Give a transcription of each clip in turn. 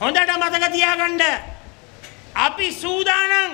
හොඳට මතක තියාගන්න. අපි සූදානම්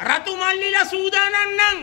රතු මල්ලිලා සූදානම් නම්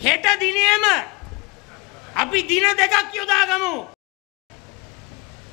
හෙට දිනේම අපි දින දෙකක් යොදාගමු.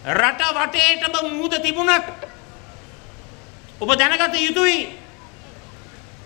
රට වටේටම මුහුද තිබුණත් ඔබ දැනගත යුතුයි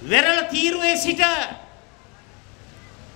වෙරළ තීරුවේ සිට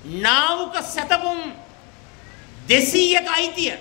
නාවුක සැතපුම් දෙසීයක අයිතිය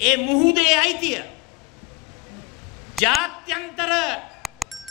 ඒ මුහුදේ අයිතිය ජාත්‍යන්තර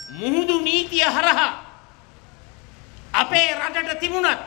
මුහුදු නීතිය හරහා අපේ රටට තිබුණත්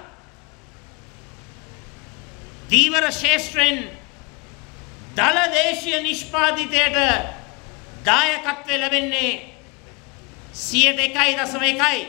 දීවර ශේෂත්‍රයෙන් දළ දේශීය නිෂ්පාදිතයට දායකත්වය ලැබෙන්නේ සියයට එකයි දසම එකයි.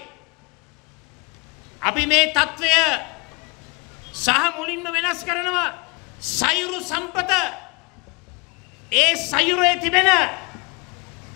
අපි මේ තත්ත්වය සහ මුලින්ම වෙනස් කරනවා සයුරු සම්පත ඒ සයුරේ තිබෙන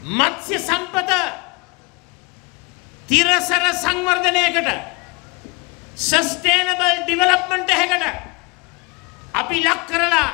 මත්ස්‍ය සම්පත තිරසර සංවර්ධනයකට සස්ටේනබල් ඩිවලප්මන්ට් එකකට අපි ලක් කරලා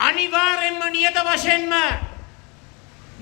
අනිවාර්යෙන්ම නියත වශයෙන්ම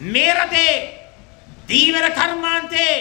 මේ රටේ දීවර කර්මාන්තේ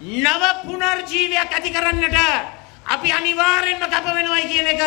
නව පුනර්ජීවයක් ඇති කරන්නට අපි අනිවාර්යෙන්ම කැප වෙනවයි කියන එක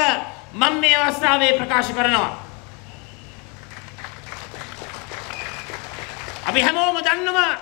මම මේ අවස්ථාවේ ප්‍රකාශ කරනවා. අපි හැමෝම දන්නවා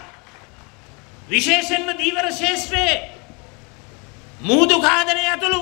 විශේෂයෙන්ම දීවර ශේෂ්ත්‍රයේ මුහුදු කාදනය ඇතුළු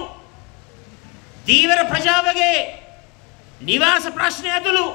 දීවර ප්‍රජාවගේ නිවාස ප්‍රශ්නය ඇතුළු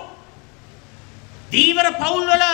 දීවර පවුල්වල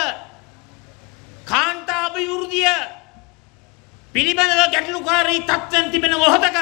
කාන්තා අභිවෘද්ධිය පිළිබඳව ගැටලුකාරී තත්ත්වයන් තිබෙන මොහොතක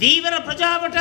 දීවර ප්‍රජාවට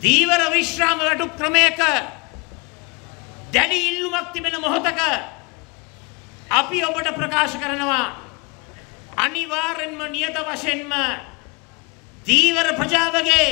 දීවර විශ්‍රාම වැටු ක්‍රමයක දැඩි ඉල්ලුමක් තිබෙන මොහොතක අපි ඔබට ප්‍රකාශ කරනවා අනිවාර්යෙන්ම නියත වශයෙන්ම දීවර ප්‍රජාවගේ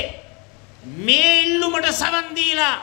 මේ ඉල්ලුමට සවන් දීලා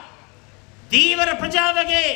දීවර ප්‍රජාවගේ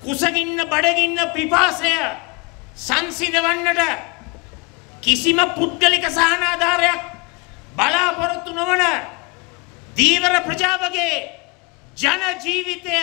කුසගින්න බඩගින්න පිපාසය සංසිඳවන්නට කිසිම පුද්ගලික සහනාධාරයක් බලාපොරොත්තු නොවන දීවර ප්‍රජාවගේ ජන ජීවිතය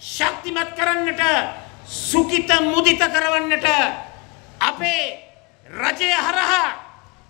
ශක්තිමත් කරන්නට සුකිත මුදිත කරවන්නට අපේ රජය හරහා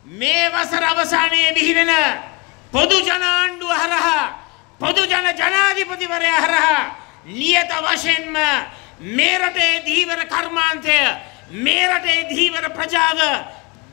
මේ වසර අවසානයේ බිහිවෙන පොදු ජන ආණ්ඩුව හරහා පොදු ජන ජනාධිපතිවරයා හරහා නියත වශයෙන්ම මේ රටේ ධීවර කර්මාන්තය මේ රටේ ධීවර ප්‍රජාව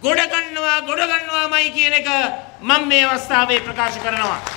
ගොඩගන්නවා ගොඩගන්නවාමයි කියන එක මම මේ අවස්ථාවේ ප්‍රකාශ කරනවා.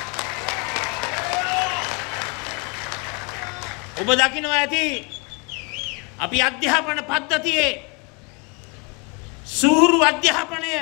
ඔබ දකිනවා ඇති අපි අධ්‍යාපන පද්ධතියේ සූරු අධ්‍යාපනය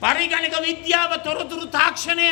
පරිගණක විද්‍යාව තොරතුරු තාක්ෂණය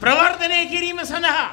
ප්‍රවර්ධනය කිරීම සඳහා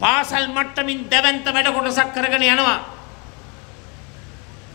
පාසල් මට්ටමින් දැවන්ත වැඩ කොටසක් කරගෙන යනවා.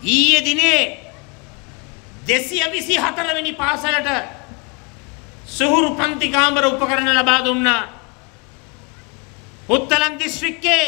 ඊයේ දිනේ දෙසිය විසි හතරවෙනි පාසලට සුහුරු පන්ති කාමර උපකරණ ලබා දුන්නා. උත්තලන් දිස්ත්‍රික්කේ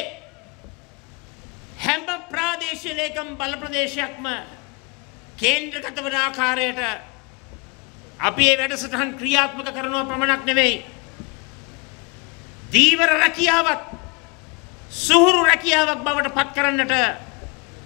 හැම ප්‍රාදේශීය ලේකම් බල ප්‍රදේශයක්ම කේන්ද්‍රගත වන ආකාරයට අපි මේ වැඩසටහන් ක්‍රියාත්මක කරනවා පමණක් නෙවෙයි. දීවර රැකියාවත් සුහුරු රැකියාවක් බවට පත් කරන්නට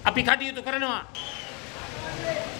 අපි කටයුතු කරනවා.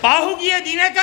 පහුගිය දිනක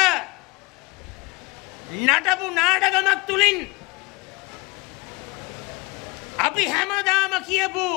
නටපු නාටකමක් තුලින් අපි හැමදාම කියපු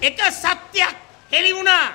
එක සත්‍යයක් හෙළි වුණා.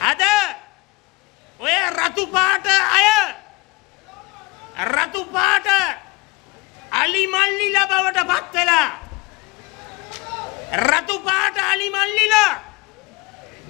අද ඔය රතු පාට අය රතු පාට අලිමල්ලිලා බවට පත් වෙලා රතු පාට අලිමල්ලිලා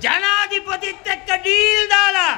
ජනාධිපතිත් එක්ක ඩීල් දාලා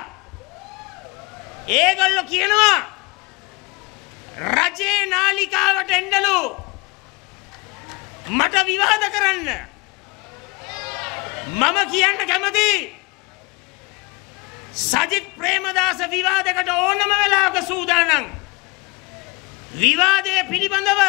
ඒගොල්ලෝ කියනවා රජේ නාලිකාවට එන්නලු මට විවාද කරන්න. මම කියන්න කැමති සජිත් ප්‍රේමදාස විවාදකට ඕනම වෙලාවක සූදානම්. විවාදය පිළිබඳව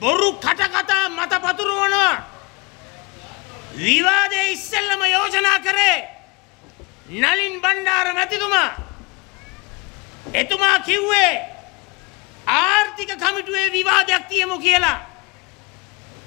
බොරු කටකතා මත පතුරවනවා. විවාදය ඉස්සෙල්ලම යෝජනා කරේ නලින් බණ්ඩාර මැතිතුමා. එතුමා කිව්වේ ආර්ථික කමිටුවේ විවාදයක් තියමු කියලා.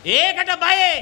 ඒකට බයේ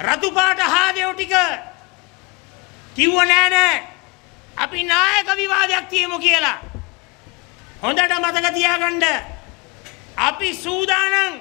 රතු පාට හාදයෝ ටික කිව්ව නෑ නෑ. අපි නායක විවාදයක් තියමු කියලා. හොඳට මතක තියාගන්න. අපි සූදානම්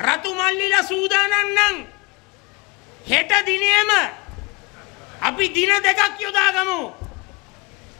රතු මල්ලිලා සූදානම් නම් හෙට දිනේම අපි දින දෙකක් යොදාගමු.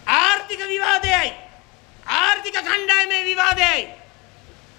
ආර්ථික විවාදයයි. ආර්ථික කණ්ඩායමේ විවාදයයි.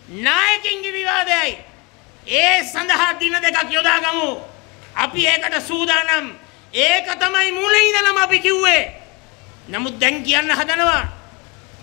නායකින්ගේ විවාදයයි. ඒ සඳහා දින දෙකක් යොදාගමු. අපි ඒකට සූදානම් ඒක තමයි මුලින් ඉඳලම අපි කිව්වේ. නමුත් දැන් කියන්න හදනවා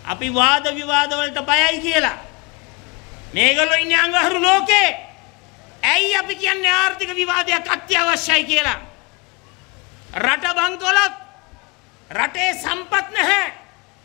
අපි වාද විවාද වලට බයයි කියලා. මේගොල්ලෝ ඉන්නේ අංගහරු ලෝකේ. ඇයි අපි කියන්නේ ආර්ථික විවාදයක් අත්‍යවශ්‍යයි කියලා? රට බංකොලොත් රටේ සම්පත් නැහැ.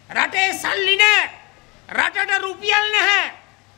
රටේ සල්ලි නැහැ. රටට රුපියල් නැහැ.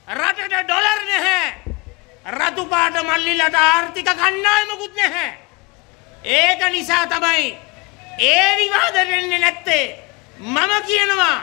රටට ඩොලර් නැහැ. රතු පාට මල්ලිලට ආර්ථික කණ්ඩායමකුත් නැහැ. ඒක නිසා තමයි ඒ විවාද වෙන්නේ නැත්තේ. මම කියනවා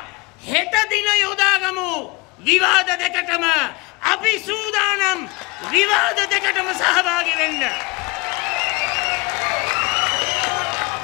හෙට දින යොදාගමු විවාද දෙකටම අපි සූදානම් විවාද දෙකටම සහභාගි වෙන්න.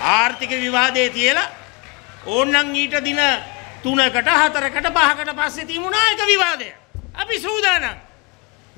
ආර්ථික විවාදයේ තියලා ඕන්නම් ඊට දින තුනකට හතරකට පහකට පස්සේ තිමුණා එක විවාදය. අපි සූදානම්.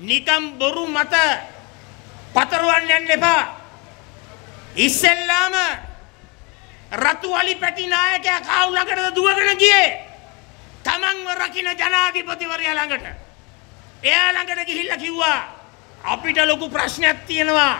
නිකම් බොරු මත පතරවන්න යන්න එපා. ඉස්සෙල්ලාම රතු අලි පැටි නායකයා කාව් ළඟටද දුවගෙන ගියේ. තමන්ව රකින්න ජනාධිපතිවරයා ළඟට. එයා ළඟට ගිහිල්ලා කිව්වා අපිට ලොකු ප්‍රශ්නයක් තියෙනවා.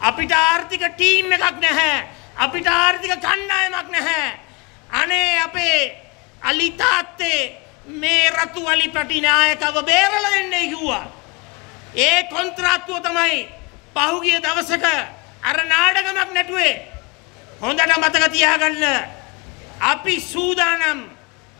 අපිට ආර්ථික ටීම් එකක් නැහැ. අපිට ආර්ථික කණ්ඩායමක් නැහැ. අනේ අපේ අලි තාත්තේ මේ රතු අලි පැටි නායකව බේරලා දෙන්නයි කිව්වා. ඒ කොන්ත්‍රාත්තුව තමයි පහුගිය දවසක අර නාඩගමක් නැටුවේ. හොඳට මතක තියාගන්න. අපි සූදානම්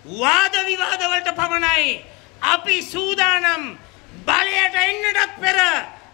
වාද විවාද වලට පමණයි. අපි සූදානම් බලයට එන්නටත් පෙර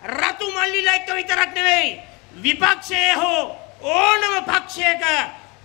රතු මල්ලිලා එක්ක විතරක් නෙවෙයි. විපක්ෂයේ හෝ ඕනම පක්ෂයක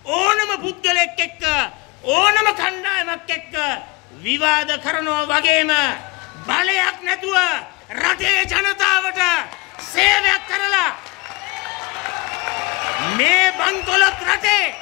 ඕනම පුද්ගලෙක් එක්ක ඕනම කණ්ඩායමක් එක්ක විවාද කරනවා වගේම බලයක් නැතුව රටේ ජනතාවට සේවයක් කරලා මේ බංකොලොත් රටේ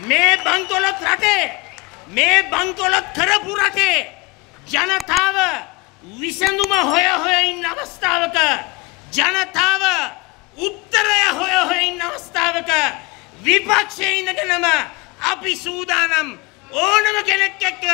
මේ බංකොලොත් රටේ මේ බංකොලොත් කරපු රටේ ජනතාව විසඳුම හොය හොය ඉන්න අවස්ථාවක ජනතාව උත්තරය හොය හොය ඉන්න අවස්ථාවක විපක්ෂයේ ඉඳගෙනම අපි සූදානම් ඕනම කෙනෙක් එක්ක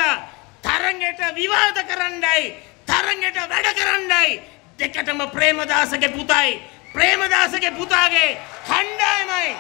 තරඟයට විවාද කරන්නයි තරඟයට වැඩ කරන්නයි. දෙකටම ප්‍රේමදාසගේ පුතයි. ප්‍රේමදාසගේ පුතාගේ කණ්ඩායමයි.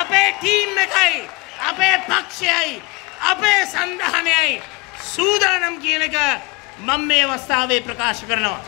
අපේ ටීම් එකයි. අපේ පක්ෂයයි. අපේ සන්ධානයයි. සූදානම් කියන එක මම මේ අවස්ථාවේ ප්‍රකාශ කරනවා.